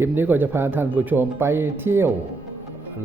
ลิปนี้ก็จะพาท่านผู้ชมไปเที่ยว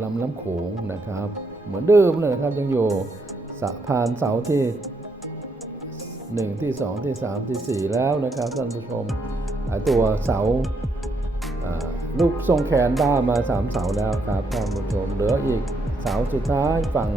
ลำน้ำโขงนะครับ เหมือนเดิมเลยนะครับยังอยู่สะพานเสาที่ 1 ที่ 2 ที่ 3 ที่ 4 แล้วนะครับท่านผู้ชมอ่าตัวเสาอ่าลูกทรงแขนด้ามา 3 เสาแล้วครับท่านผู้ชมเหลืออีกเสาสุดท้ายฝั่ง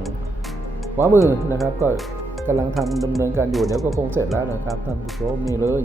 ขวามือนะครับ ก็กำลังทำดำเนินการอยู่เดี๋ยวก็คงเสร็จแล้วนะครับท่านผู้ชมนี่เลย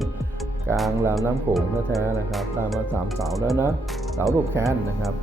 กลางลำน้ำโขงแท้ๆนะครับได้มาสามเสาแล้วนะ เสารูปแคนนะครับ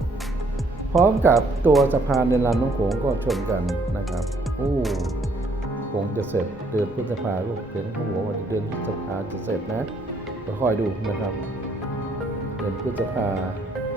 พร้อมกับตัวสะพานในลำน้ำโขงก็ชนกันนะครับอู้คงจะเสร็จเดือนพฤษภาลูกเห็นเขาบอกว่าเดือนพฤษภาจะเสร็จนะก็คอยดูนะครับ เดือนพฤษภา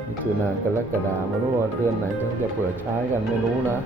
มิถุนากรกฎาไม่รู้ว่าเดือนไหนถึงจะเปิดใช้กันไม่รู้นะ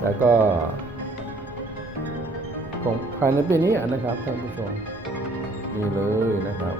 แต่ก็คงภายในปีนี้นะครับท่านผู้ชม นี่เลยนะครับ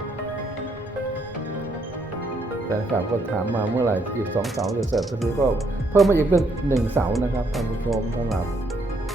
แฟนคลับก็ถามมาเมื่อไหร่อีกสองเสาจะเสร็จสักทีก็เพิ่มมาอีกเป็นหนึ่งเสานะครับท่านผู้ชมสำหรับ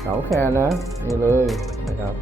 เสาแคร์นะนี่เลยนะครับ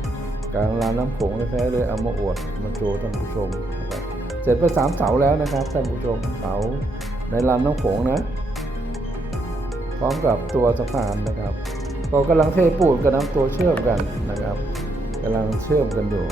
กลางลานน้ำโขงแท้เลยเอามาอวดมาโชว์ท่านผู้ชม เสร็จไปสามเสาแล้วนะครับท่านผู้ชมเสาในลำน้ำโขงนะพร้อมกับตัวสะพานนะครับก็กำลังเทปูนกับน้ำตัวเชื่อมกันนะครับกำลังเชื่อมกันอยู่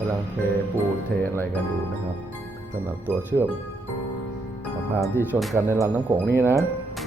กำลังเทปูนเทอะไรกันอยู่นะครับสำหรับตัวเชื่อมสะพานที่ชนกันในลำน้ำโขงนี่นะ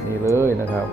นี่เลยนะครับ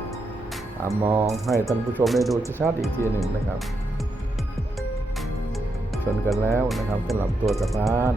อามองให้ท่านผู้ชมได้ดูชัดๆอีกทีหนึ่งนะครับ ชนกันแล้วนะครับสำหรับตัวสะพาน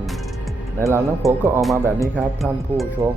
ในลำน้ำโขงก็ออกมาแบบนี้ครับ ท่านผู้ชม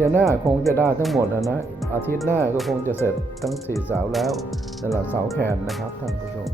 ที่ยวหน้าคงจะได้ทั้งหมดนะนะอาทิตย์หน้าก็คงจะเสร็จทั้งสี่เสาแล้วสำหรับเสาแขนนะครับท่านผู้ชม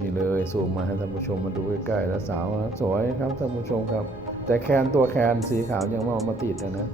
นี่เลยซูมมาให้ท่านผู้ชมมาดูใกล้ๆแล้วสานะสวยครับท่านผู้ชมครับ แต่แคนตัวแคนสีขาวยังไม่เอามาติดนะนะ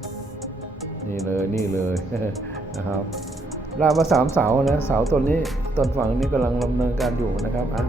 นี่เลยนี่เลยนะครับ ลากมาสามเสานะเสาต้นนี้ต้นฝั่งนี้กำลังดำเนินการอยู่นะครับอะ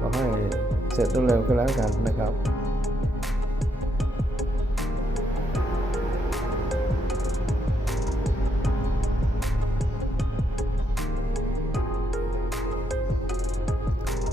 ขอให้เสร็จเร็วๆก็แล้วกันนะครับ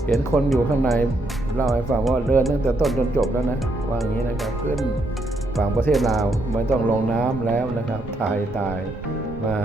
เห็นคนอยู่ข้างในเล่าให้ฟังว่าเดินตั้งแต่ต้นจนจบแล้วนะว่าอย่างนี้นะครับขึ้นฝั่งประเทศลาวไม่ต้องลงน้ำแล้วนะครับตายตายมา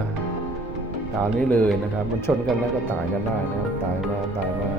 ตามนี้เลยนะครับ มันชนกันแล้วก็ตายกันได้นะครับตายมาตายมา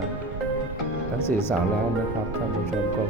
ทั้งสี่สาวแล้วนะครับท่านผู้ชมก็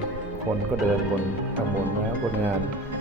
คนก็เดินบนข้างบนนะบนงาน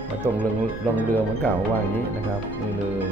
มาตรงลงลงเรือเหมือนเก่าวว่าอย่างนี้นะครับนี่เลย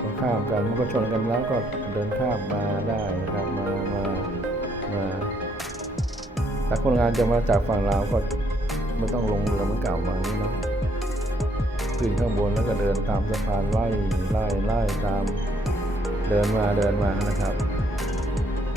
ก็ข้ามกันมันก็ชนกันแล้วก็เดินข้ามมาได้นะครับมามามาถ้าคนงานจะมาจากฝั่งลาวก็ไม่ต้องลงเรือเหมือนเก่าวมาอย่างนี้นะขึ้นข้างบนแล้วก็เดินตามสะพานไล่ไล่ไล่ตาม เดินมาเดินมานะครับ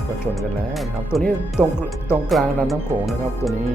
ก็ชนกันแล้วนะครับ ตัวนี้ตรงตรงกลางลำน้ำโขงนะครับ ตัวนี้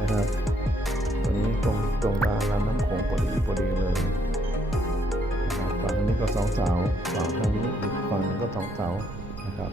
นะครับตัวนี้ตรงตรงกลางลำน้ำโขงพอดีพอดีเลยนะครับฝั่งนี้ก็สองเสาฝั่งทางนี้อีกฝั่งหนึงก็สองเสานะครับ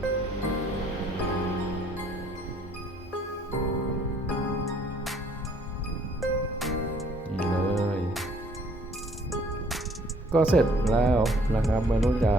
ก็เสร็จแล้วนะครับไม่รู้จะ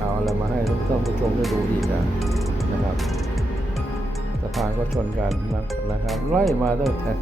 เอาอะไรมาให้ท่านผู้ชมได้ดูอีกอะนะครับสะพานก็ชนกันนะนะครับ ไล่มาตั้งแต่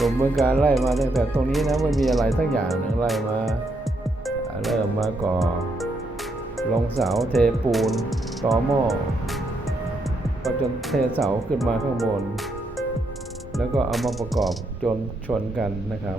ลมเมืองการไล่มาตั้งแต่ตรงนี้นะไม่มีอะไรทั้งอย่างไล่มาเริ่มมาก่อลงเสาเทปูนต่อหม้อก็จนเทเสาขึ้นมาข้างบน แล้วก็เอามาประกอบจนชนกันนะครับ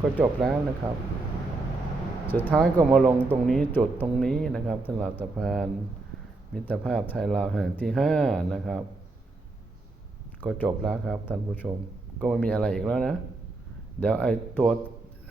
ก็จบแล้วนะครับ สุดท้ายก็มาลงตรงนี้จุดตรงนี้นะครับสำหรับสะพานมิตรภาพไทยลาวแห่งที่5นะครับ ก็จบแล้วครับท่านผู้ชม ก็ไม่มีอะไรอีกแล้วนะ เดี๋ยวไอ้ตัว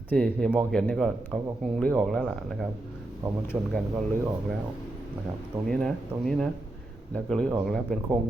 ที่เฮมองเห็นนี่ก็เขาก็คงลื้อออกแล้วล่ะนะครับ พอมันชนกันก็ลื้อออกแล้วนะครับ ตรงนี้นะ ตรงนี้นะ แล้วก็ลื้อออกแล้วเป็นโครง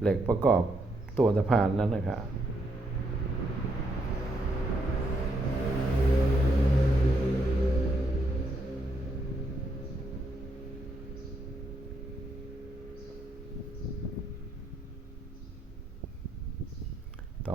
เหล็กประกอบตัวสะพานนั้นนะครับ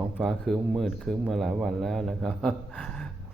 ท้องฟ้าคืมมืดคืมมาหลายวันแล้วนะครับ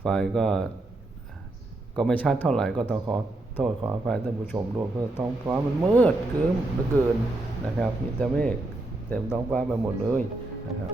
ไฟก็ก็ไม่ชัดเท่าไหร่ก็ต้องขอโทษขออภัยท่านผู้ชมด้วยเพราะท้องฟ้ามันมืดเกินเหลือเกินนะครับมีแต่เมฆเต็มท้องฟ้าไปหมดเลยนะครับ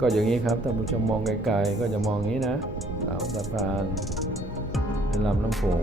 ก็อย่างนี้ครับท่านผู้ชมมองไกลๆก็จะมองอย่างนี้นะเสาสะพานเป็นลำน้ำโขง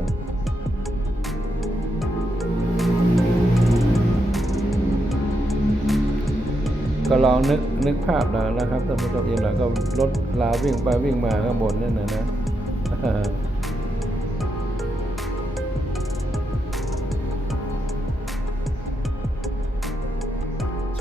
ก็ลองนึกนึกภาพนะนะครับท่านผู้ชมเองหน่อยก็รถลาวิ่งไปวิ่งมาข้างบนนั่นนะนะ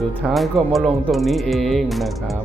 สุดท้ายก็มาลงตรงนี้เองนะครับ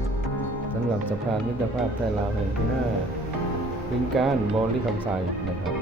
สำหรับสะพานมิตรภาพไทยลาวแห่งที่ห้าวิงการบริคำไซนะครับ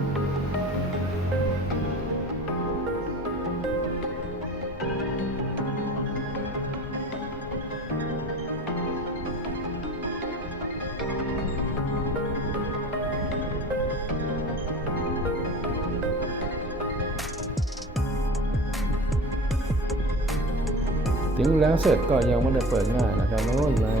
ถึงแล้วเสร็จก็ยังไม่ได้เปิดง่ายนะครับโน้นนาย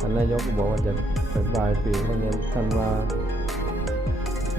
ท่านนายกบอกว่าจะเป็นปลายปีเพราะงั้นท่านว่า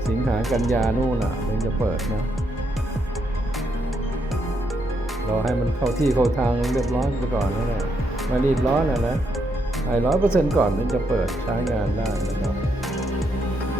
สิงหากันยานู่นน่ะถึงจะเปิดนะรอให้มันเข้าที่เข้าทางเรียบร้อยไปก่อนนั่นแหละมารีบร้อนนะนะไอ้ร้อยเปอร์เซ็นต์ก่อนถึงจะเปิดใช้งานได้นะครับ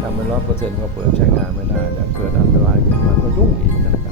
ถ้าไม่ร้อยเปอร์เซ็นต์ก็เปิดใช้งานไม่ได้แล้วเกิดอันตรายขึ้นมาก็ยุ่งอีกนะครับ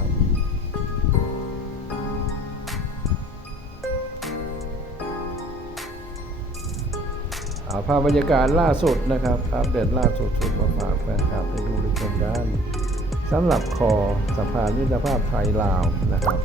อาภาพบรรยากาศล่าสุดนะครับ อัปเดตล่าสุดสุดมาฝากแฟนคลับให้ดูได้ชมกันสำหรับคอสะพานมิตรภาพไทยลาวนะครับ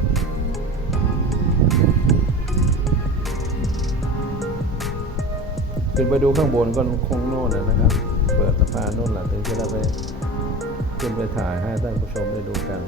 ขึ้นไปดูข้างบนก็คงโน่นนะนะครับ เปิดสะพานโน่นแหละถึงจะได้ไปขึ้นไปถ่ายให้ท่านผู้ชมได้ดูกัน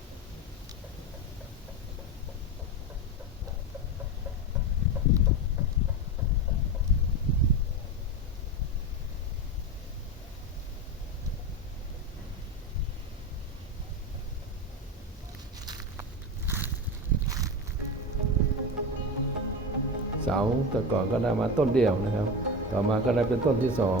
าแต่ก่อนก็ได้มาต้นเดียวนะครับ ต่อมาก็ได้เป็นต้นที่สอง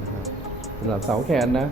นะครับสำหรับเสาแขนนะ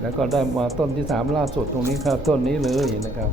แล้วก็ได้มาต้นที่สามล่าสุดตรงนี้ครับ ต้นนี้เลยนะครับ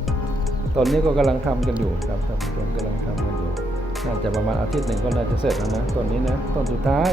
ต้นนี้ก็กำลังทำกันอยู่ครับท่านผู้ชมกำลังทำกันอยู่ น่าจะประมาณอาทิตย์หนึ่งก็น่าจะเสร็จแล้วนะต้นนี้นะต้นสุดท้าย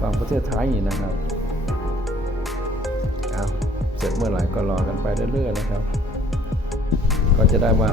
ฝั่งประเทศไทยนี่นะครับเอาเสร็จเมื่อไหร่ก็รอกันไปเรื่อยๆนะครับ ก็จะได้มา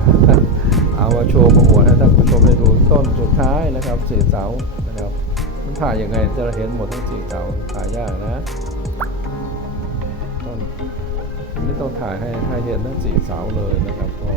เอามาโชว์มาอวดให้ท่านผู้ชมได้ดูต้นสุดท้ายนะครับสี่เสานะครับมันถ่ายยังไงจะเห็นหมดทั้งสี่เสาถ่ายยากนะต้นไม่ต้องถ่ายให้ให้เห็นทั้งสี่เสาเลยนะครับพอ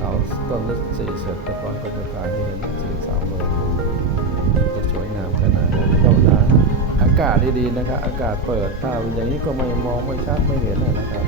เอาต้นที่สี่เสร็จแล้วก็จะถ่ายให้เห็นทั้งสี่เสาเลยจะสวยงามขนาดนั้นต้องนะอากาศดีๆนะครับ อากาศเปิดถ้าอย่างนี้ก็ไม่มองไม่ชัดไม่เห็นนะครับ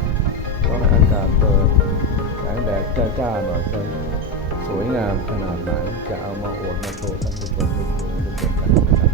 ต้องอากาศเปิดแสงแดดจ้าๆหน่อยจะ สวยงามขนาดไหนจะเอามาอวดมาโชว์ท่านผู้ชมด้ดูด้ชมกันนะครับ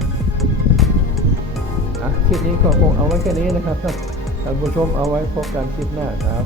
อะคลิปนี้ก็คงเอาไว้แค่นี้นะครับท่านผู้ชมเอาไว้พบกันคลิปหน้าครับ